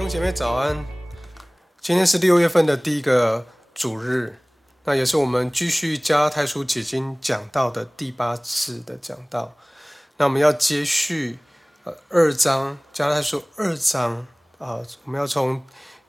弟兄姐妹早安！今天是六月份的第一个主日，那也是我们继续加太书解经讲到的第八次的讲道。那我们要接续呃二章加太书二章啊，我们要从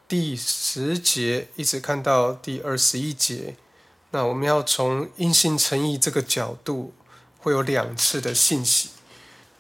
第十节一直看到第二十一节。那我们要从因信诚意这个角度，会有两次的信息。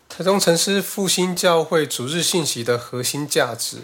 台中城市复兴教会主日信息的核心价值，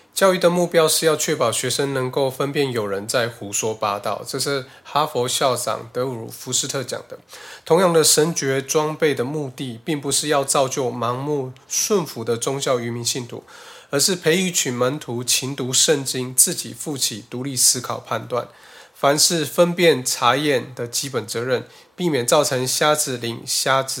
教育的目标是要确保学生能够分辨有人在胡说八道。这是哈佛校长德鲁福斯特讲的。同样的，神学装备的目的，并不是要造就盲目顺服的宗教愚民信徒，而是培育群门徒勤读圣经，自己负起独立思考判断。凡是分辨查验的基本责任，避免造成瞎子领瞎子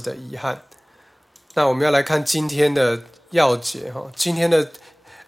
的遗憾。那我们要来看今天的要节哈，今天的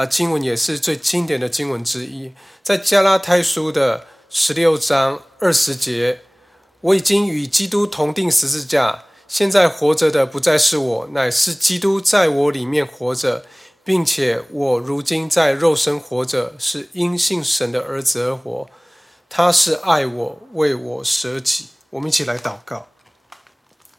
啊经文也是最经典的经文之一，在加拉太书的十六章二十节，我已经与基督同定十字架，现在活着的不再是我，乃是基督在我里面活着，并且我如今在肉身活着，是因信神的儿子而活。他是爱我，为我舍己。我们一起来祷告。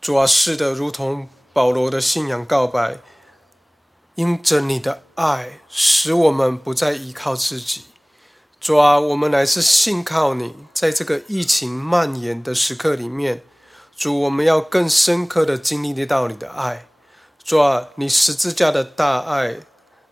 主啊，是的，如同保罗的信仰告白，因着你的爱，使我们不再依靠自己。主啊，我们乃是信靠你，在这个疫情蔓延的时刻里面，主，我们要更深刻的经历到你的爱。主啊，你十字架的大爱，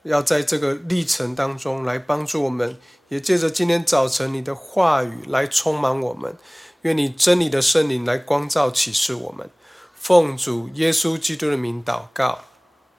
要在这个历程当中来帮助我们。也借着今天早晨你的话语来充满我们，愿你真理的圣灵来光照启示我们。奉主耶稣基督的名祷告，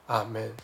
阿门。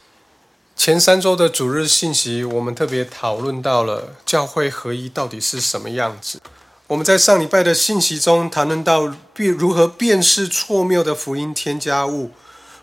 前三周的主日信息，我们特别讨论到了教会合一到底是什么样子。我们在上礼拜的信息中谈论到辨如何辨识错谬的福音添加物。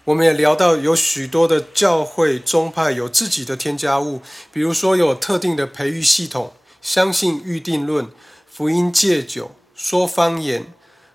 我们也聊到有许多的教会宗派有自己的添加物，比如说有特定的培育系统，相信预定论、福音戒酒、说方言，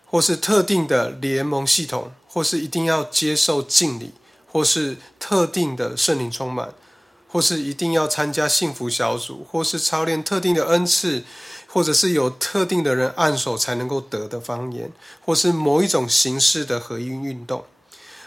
或是特定的联盟系统，或是一定要接受敬礼，或是特定的圣灵充满，或是一定要参加幸福小组，或是操练特定的恩赐，或者是有特定的人按手才能够得的方言，或是某一种形式的合一运动。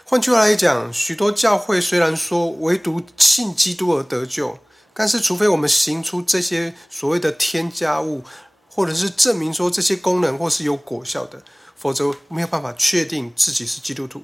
换句话来讲，许多教会虽然说唯独信基督而得救，但是除非我们行出这些所谓的添加物，或者是证明说这些功能或是有果效的，否则没有办法确定自己是基督徒。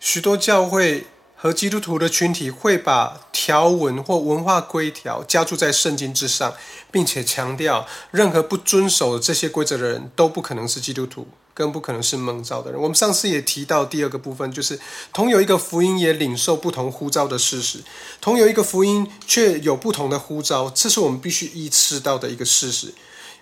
许多教会和基督徒的群体会把条文或文化规条加注在圣经之上，并且强调任何不遵守这些规则的人都不可能是基督徒。更不可能是蒙召的人。我们上次也提到第二个部分，就是同有一个福音也领受不同呼召的事实，同有一个福音却有不同的呼召，这是我们必须意识到的一个事实。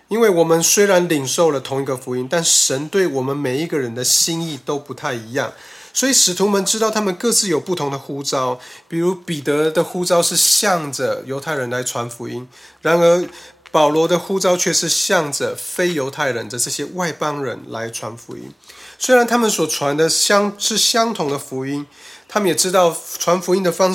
因为我们虽然领受了同一个福音，但神对我们每一个人的心意都不太一样，所以使徒们知道他们各自有不同的呼召。比如彼得的呼召是向着犹太人来传福音，然而。保罗的呼召却是向着非犹太人的这些外邦人来传福音。虽然他们所传的相是相同的福音，他们也知道传福音的方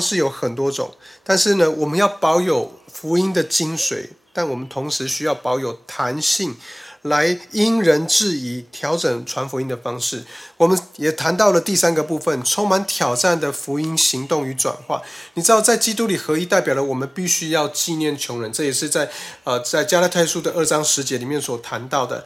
式有很多种。但是呢，我们要保有福音的精髓，但我们同时需要保有弹性。来因人制宜调整传福音的方式。我们也谈到了第三个部分，充满挑战的福音行动与转化。你知道，在基督里合一，代表了我们必须要纪念穷人。这也是在呃在加拉太书的二章十节里面所谈到的。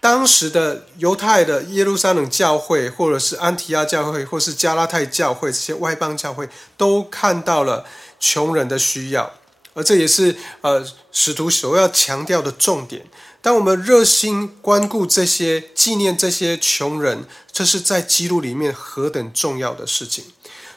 当时的犹太的耶路撒冷教会，或者是安提亚教会，或是加拉太教会这些外邦教会，都看到了穷人的需要，而这也是呃使徒所要强调的重点。当我们热心关顾这些、纪念这些穷人，这是在记录里面何等重要的事情。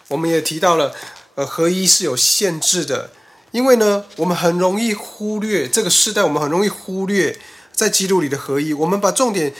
我们也提到了，呃，合一是有限制的，因为呢，我们很容易忽略这个时代，我们很容易忽略在记录里的合一。我们把重点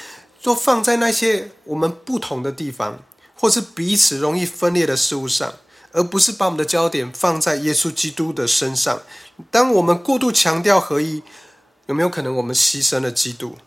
都放在那些我们不同的地方，或是彼此容易分裂的事物上，而不是把我们的焦点放在耶稣基督的身上。当我们过度强调合一，有没有可能我们牺牲了基督？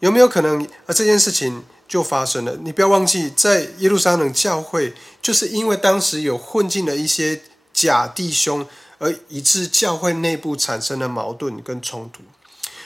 有没有可能啊？这件事情就发生了。你不要忘记，在耶路撒冷教会，就是因为当时有混进了一些假弟兄，而以致教会内部产生了矛盾跟冲突。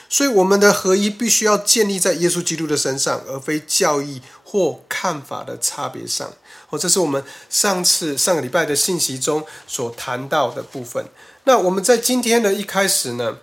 所以，我们的合一必须要建立在耶稣基督的身上，而非教义或看法的差别上。哦，这是我们上次上个礼拜的信息中所谈到的部分。那我们在今天的一开始呢，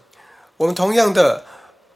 我们同样的，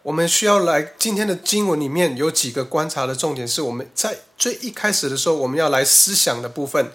我们需要来今天的经文里面有几个观察的重点，是我们在最一开始的时候我们要来思想的部分，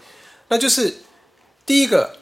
那就是第一个，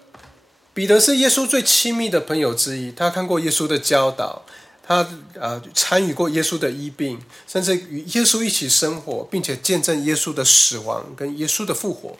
彼得是耶稣最亲密的朋友之一，他看过耶稣的教导。他呃参与过耶稣的医病，甚至与耶稣一起生活，并且见证耶稣的死亡跟耶稣的复活。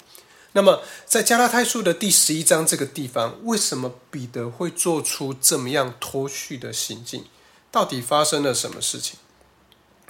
那么，在加拉太书的第十一章这个地方，为什么彼得会做出这么样脱序的行径？到底发生了什么事情？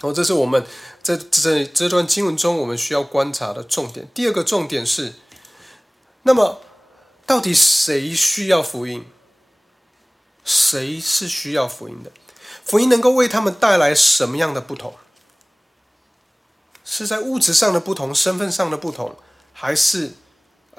哦，这是我们在这这段经文中我们需要观察的重点。第二个重点是，那么到底谁需要福音？谁是需要福音的？福音能够为他们带来什么样的不同？是在物质上的不同、身份上的不同，还是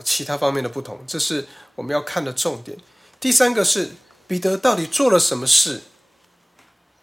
其他方面的不同？这是我们要看的重点。第三个是彼得到底做了什么事，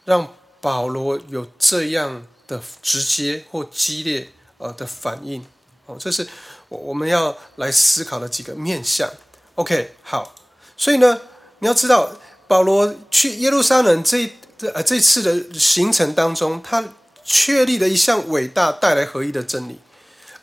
让保罗有这样的直接或激烈呃的反应？哦，这是我我们要来思考的几个面向。OK，好，所以呢，你要知道保罗去耶路撒冷这。这呃，这次的行程当中，他确立了一项伟大、带来合一的真理，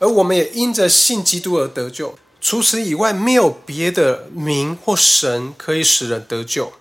而我们也因着信基督而得救。除此以外，没有别的名或神可以使人得救。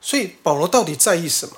所以，保罗到底在意什么？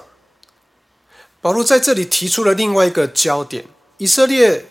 保罗在这里提出了另外一个焦点：以色列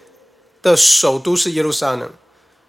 的首都是耶路撒冷，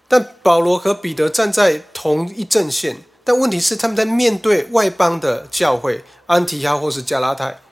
但保罗和彼得站在同一阵线。但问题是，他们在面对外邦的教会安提亚或是加拉太。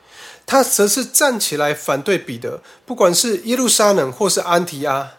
他则是站起来反对彼得，不管是耶路撒冷或是安提阿，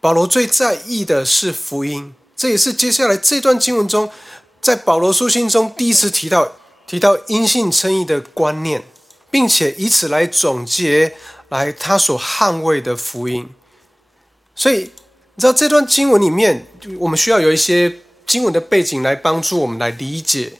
保罗最在意的是福音。这也是接下来这段经文中，在保罗书信中第一次提到提到因信称义的观念，并且以此来总结来他所捍卫的福音。所以你知道这段经文里面，我们需要有一些经文的背景来帮助我们来理解。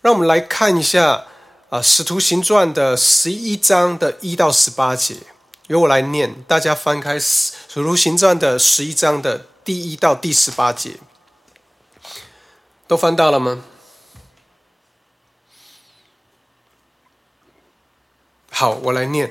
让我们来看一下。啊，《使徒行传》的十一章的一到十八节，由我来念。大家翻开《使徒行传》的十一章的第一到第十八节，都翻到了吗？好，我来念《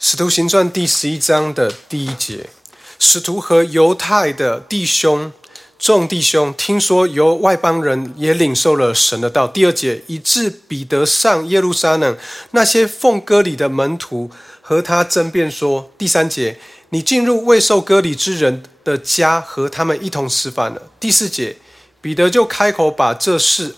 使徒行传》第十一章的第一节：使徒和犹太的弟兄。众弟兄听说由外邦人也领受了神的道。第二节，以致彼得上耶路撒冷，那些奉割礼的门徒和他争辩说。第三节，你进入未受割礼之人的家，和他们一同吃饭了。第四节，彼得就开口把这事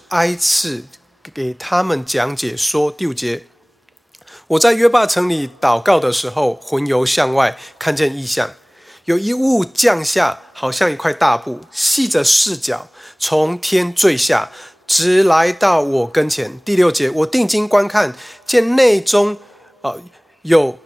挨次给他们讲解说。第五节，我在约坝城里祷告的时候，魂游向外，看见异象。有一物降下，好像一块大布，系着四角，从天坠下，直来到我跟前。第六节，我定睛观看，见内中啊有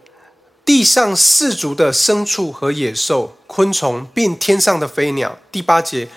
地上四足的牲畜和野兽、昆虫，并天上的飞鸟。第八节，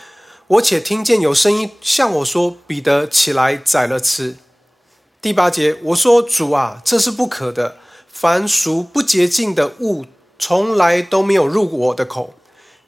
我且听见有声音向我说：“彼得起来宰了吃。”第八节，我说：“主啊，这是不可的。凡俗不洁净的物。”从来都没有入我的口。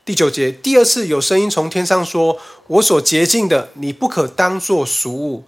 第九节，第二次有声音从天上说：“我所洁净的，你不可当作俗物。”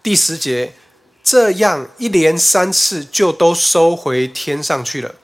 第十节，这样一连三次就都收回天上去了。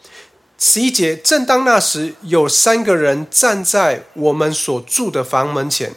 十一节，正当那时，有三个人站在我们所住的房门前，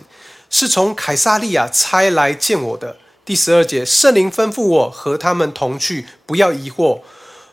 是从凯撒利亚差来见我的。第十二节，圣灵吩咐我和他们同去，不要疑惑。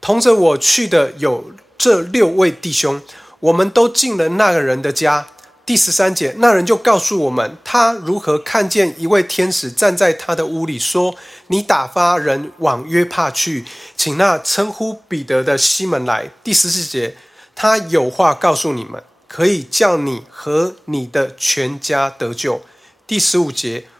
同着我去的有。这六位弟兄，我们都进了那个人的家。第十三节，那人就告诉我们，他如何看见一位天使站在他的屋里，说：“你打发人往约帕去，请那称呼彼得的西门来。”第十四节，他有话告诉你们，可以叫你和你的全家得救。第十五节，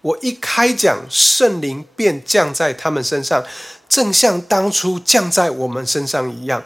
我一开讲，圣灵便降在他们身上，正像当初降在我们身上一样。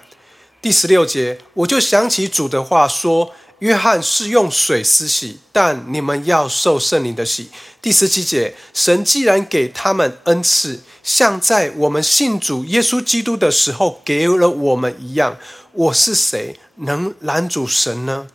第十六节，我就想起主的话说：“约翰是用水施洗，但你们要受圣灵的洗。第十七节，神既然给他们恩赐，像在我们信主耶稣基督的时候给了我们一样，我是谁能拦阻神呢？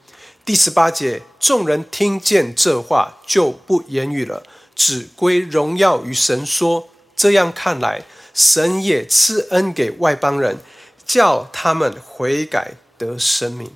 第十八节，众人听见这话就不言语了，只归荣耀于神，说：这样看来，神也赐恩给外邦人，叫他们悔改得生命。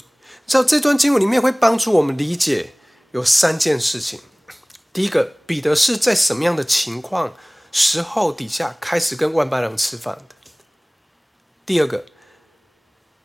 知道这段经文里面会帮助我们理解有三件事情。第一个，彼得是在什么样的情况时候底下开始跟万般人吃饭的？第二个，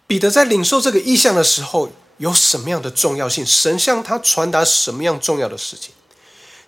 彼得在领受这个意象的时候有什么样的重要性？神向他传达什么样重要的事情？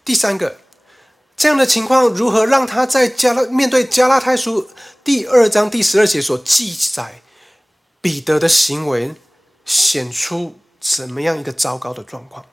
第三个，这样的情况如何让他在加拉面对加拉太书第二章第十二节所记载彼得的行为？显出怎么样一个糟糕的状况？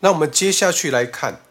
那我们接下去来看，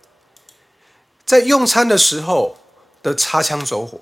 在用餐的时候的擦枪走火。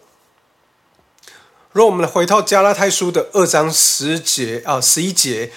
如果我们回到加拉太书的二章十节啊十一节，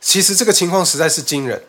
其实这个情况实在是惊人。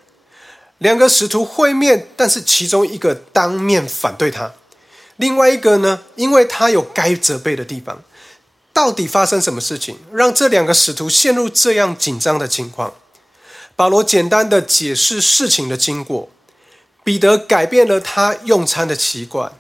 两个使徒会面，但是其中一个当面反对他，另外一个呢，因为他有该责备的地方。到底发生什么事情，让这两个使徒陷入这样紧张的情况？保罗简单的解释事情的经过。彼得改变了他用餐的习惯，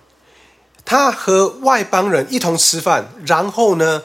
他和外邦人一同吃饭，然后呢，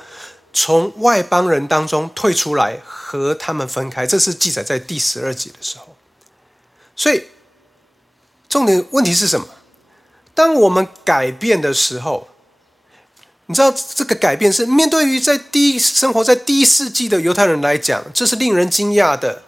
从外邦人当中退出来，和他们分开。这是记载在第十二节的时候。所以，重点问题是什么？当我们改变的时候。你知道这个改变是面对于在第一生活在第一世纪的犹太人来讲，这是令人惊讶的，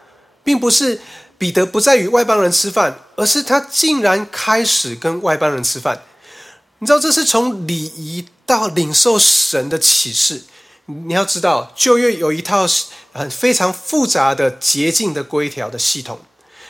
并不是彼得不再与外邦人吃饭，而是他竟然开始跟外邦人吃饭。你知道这是从礼仪到领受神的启示。你要知道旧约有一套很非常复杂的洁净的规条的系统，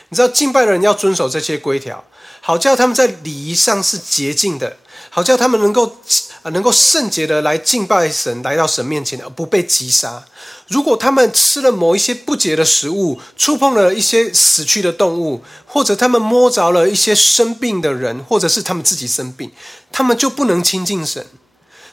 你知道敬拜的人要遵守这些规条，好叫他们在礼仪上是洁净的。好叫他们能够啊，能够圣洁的来敬拜神，来到神面前而不被击杀。如果他们吃了某一些不洁的食物，触碰了一些死去的动物，或者他们摸着了一些生病的人，或者是他们自己生病，他们就不能亲近神。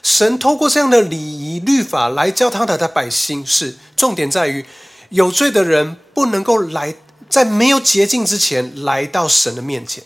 神透过这样的礼仪律法来教他的百姓，是重点在于有罪的人不能够来在没有洁净之前来到神的面前。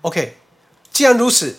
OK，既然如此。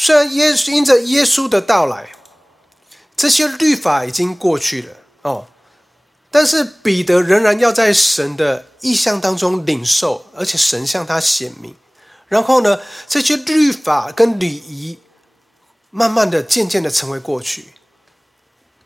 虽然耶稣因着耶稣的到来，这些律法已经过去了哦，但是彼得仍然要在神的意象当中领受，而且神向他显明。然后呢，这些律法跟礼仪，慢慢的、渐渐的成为过去。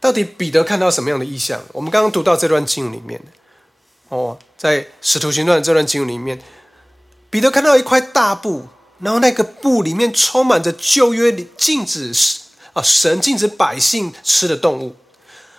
到底彼得看到什么样的意象？我们刚刚读到这段经文里面，哦，在使徒行传这段经文里面，彼得看到一块大布。然后那个布里面充满着旧约里禁止啊神禁止百姓吃的动物，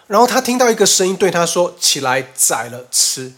然后他听到一个声音对他说：“起来宰了吃。”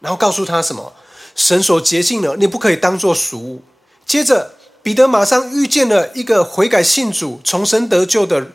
然后告诉他什么？神所洁净了，你不可以当做俗物。接着彼得马上遇见了一个悔改信主、重生得救的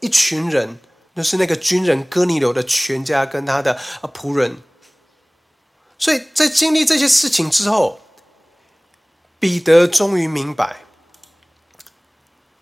一群人，就是那个军人哥尼流的全家跟他的仆人。所以在经历这些事情之后。彼得终于明白，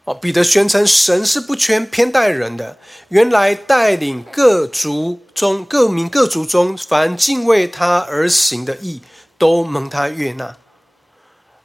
哦，彼得宣称神是不缺偏待人的。原来带领各族中各民各族中凡敬畏他而行的义，都蒙他悦纳。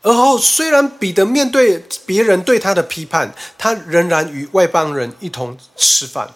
而后，虽然彼得面对别人对他的批判，他仍然与外邦人一同吃饭，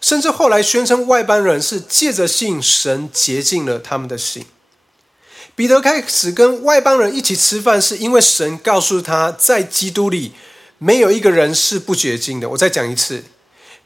甚至后来宣称外邦人是借着信神洁净了他们的心。彼得开始跟外邦人一起吃饭，是因为神告诉他在基督里没有一个人是不洁净的。我再讲一次，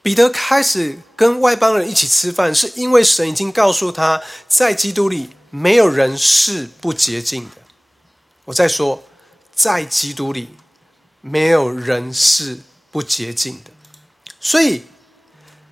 彼得开始跟外邦人一起吃饭，是因为神已经告诉他在基督里没有人是不洁净的。我再说，在基督里没有人是不洁净的。所以，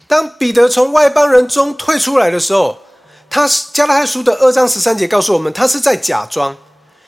当彼得从外邦人中退出来的时候，他加拉太书的二章十三节告诉我们，他是在假装，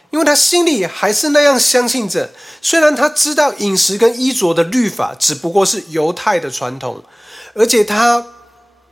因为他心里还是那样相信着。虽然他知道饮食跟衣着的律法只不过是犹太的传统，而且他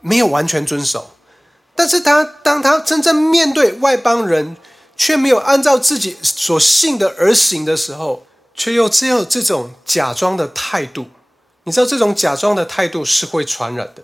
没有完全遵守，但是他当他真正面对外邦人却没有按照自己所信的而行的时候，却又只有这种假装的态度。你知道，这种假装的态度是会传染的。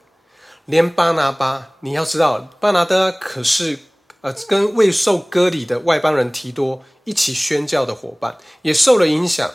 连巴拿巴，你要知道，巴拿巴可是呃跟未受割礼的外邦人提多一起宣教的伙伴，也受了影响。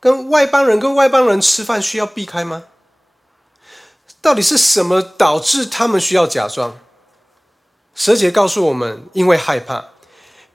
跟外邦人跟外邦人吃饭需要避开吗？到底是什么导致他们需要假装？蛇姐告诉我们，因为害怕，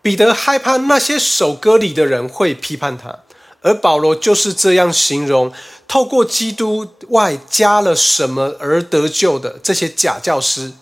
彼得害怕那些守割礼的人会批判他，而保罗就是这样形容：透过基督外加了什么而得救的这些假教师。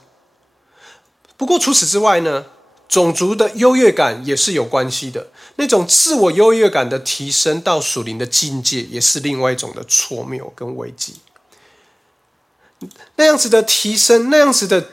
不过除此之外呢，种族的优越感也是有关系的。那种自我优越感的提升到属灵的境界，也是另外一种的错谬跟危机。那样子的提升，那样子的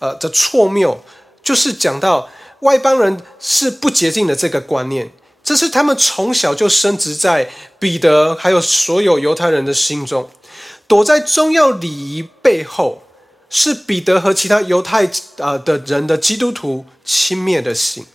呃的错谬，就是讲到外邦人是不洁净的这个观念，这是他们从小就深植在彼得还有所有犹太人的心中。躲在重要礼仪背后，是彼得和其他犹太啊的人的基督徒轻蔑的心。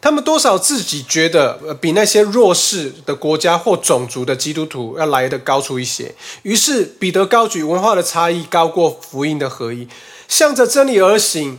他们多少自己觉得，呃，比那些弱势的国家或种族的基督徒要来的高出一些。于是彼得高举文化的差异高过福音的合一，向着真理而行。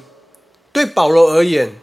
对保罗而言，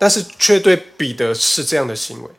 但是却对彼得是这样的行为。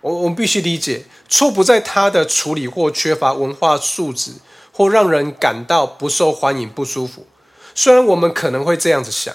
我我们必须理解，错不在他的处理或缺乏文化素质，或让人感到不受欢迎、不舒服。虽然我们可能会这样子想，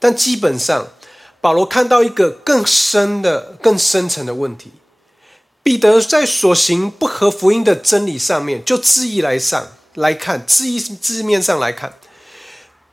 但基本上。保罗看到一个更深的、更深层的问题。彼得在所行不合福音的真理上面，就字义来上来看，字义字面上来看，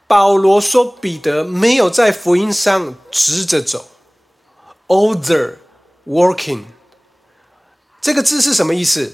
保罗说彼得没有在福音上直着走，other working。这个字是什么意思？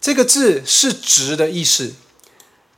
这个字是直的意思。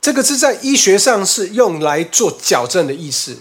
这个字在医学上是用来做矫正的意思。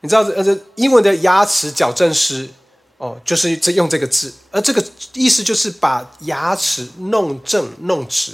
你知道，呃，这英文的牙齿矫正师，哦，就是这用这个字，而这个意思就是把牙齿弄正、弄直。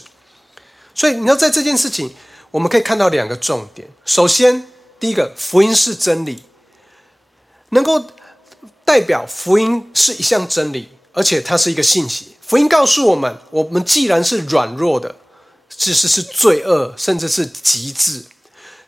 所以，你要在这件事情，我们可以看到两个重点。首先，第一个，福音是真理，能够代表福音是一项真理，而且它是一个信息。福音告诉我们，我们既然是软弱的，其实是罪恶，甚至是极致，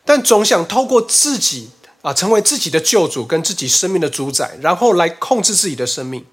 但总想透过自己。啊，成为自己的救主跟自己生命的主宰，然后来控制自己的生命。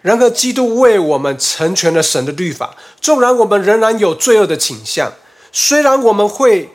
然而，基督为我们成全了神的律法。纵然我们仍然有罪恶的倾向，虽然我们会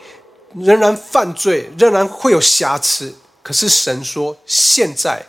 仍然犯罪，仍然会有瑕疵，可是神说，现在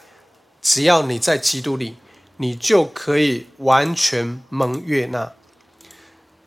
只要你在基督里，你就可以完全蒙悦纳。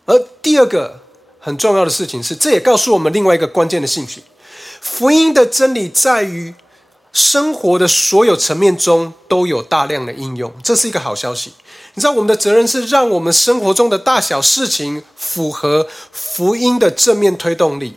而第二个很重要的事情是，这也告诉我们另外一个关键的信息。福音的真理在于生活的所有层面中都有大量的应用，这是一个好消息。你知道，我们的责任是让我们生活中的大小事情符合福音的正面推动力。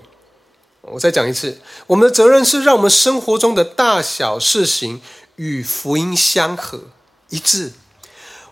我再讲一次，我们的责任是让我们生活中的大小事情与福音相合一致。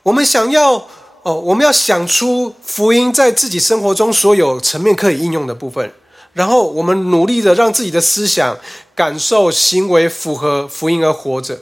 我们想要哦，我们要想出福音在自己生活中所有层面可以应用的部分。然后我们努力的让自己的思想、感受、行为符合福音而活着。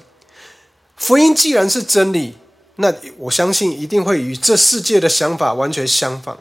福音既然是真理，那我相信一定会与这世界的想法完全相反，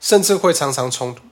甚至会常常冲突。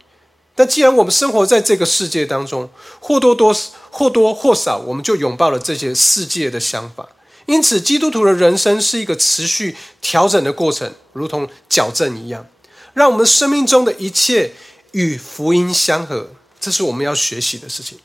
但既然我们生活在这个世界当中，或多多或多或少，我们就拥抱了这些世界的想法。因此，基督徒的人生是一个持续调整的过程，如同矫正一样，让我们生命中的一切。与福音相合，这是我们要学习的事情。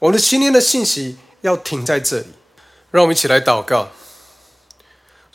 我们的今天的信息要停在这里，让我们一起来祷告。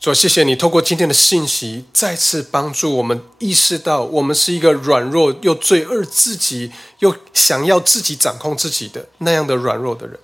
主，谢谢你透过今天的信息，再次帮助我们意识到，我们是一个软弱又罪恶自己，又想要自己掌控自己的那样的软弱的人。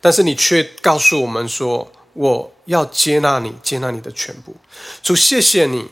但是你却告诉我们说，我要接纳你，接纳你的全部。主，谢谢你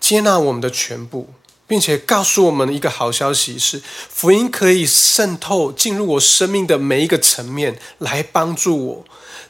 接纳我们的全部。并且告诉我们一个好消息是，福音可以渗透进入我生命的每一个层面，来帮助我。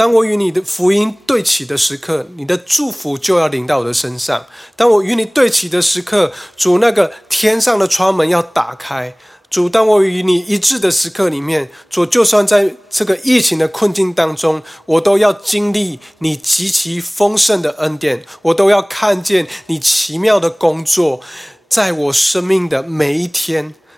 当我与你的福音对齐的时刻，你的祝福就要临到我的身上。当我与你对齐的时刻，主那个天上的窗门要打开，主，当我与你一致的时刻里面，主，就算在这个疫情的困境当中，我都要经历你极其丰盛的恩典，我都要看见你奇妙的工作，在我生命的每一天，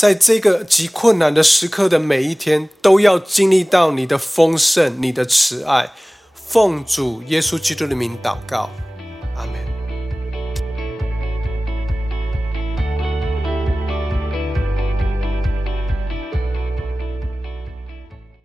在这个极困难的时刻的每一天，都要经历到你的丰盛、你的慈爱。奉主耶稣基督的名祷告。